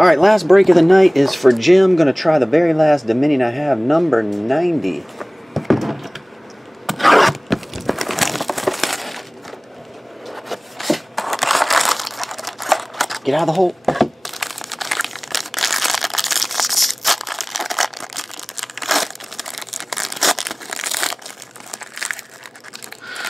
All right, last break of the night is for Jim. Going to try the very last Dominion I have, number 90. Get out of the hole.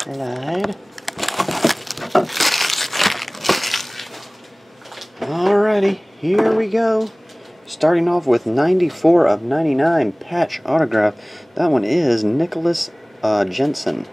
Slide. Alrighty, here we go. Starting off with 94 of 99 patch autograph. That one is Nicklas uh, Jensen.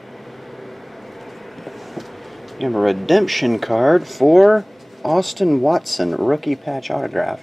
You have a redemption card for Austin Watson, rookie patch autograph.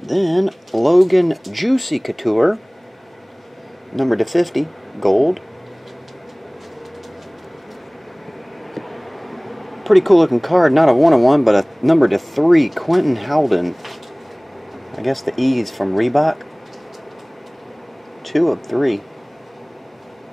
Then Logan Juicy Couture, number to 50, gold. Pretty cool looking card, not a one on one, but a number to three, Quinton Howden. I guess the E is from Reebok. Two of three.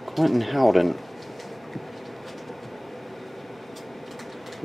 Quinton Howden.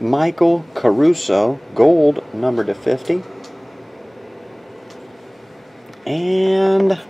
Michael Caruso, gold, number to 50. And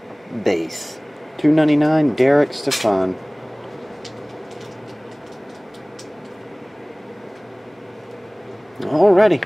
base. 299 Derek Stepan. Alrighty.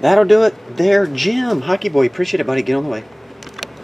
That'll do it there. Jim, Hockey Boy, appreciate it, buddy. Get on the way.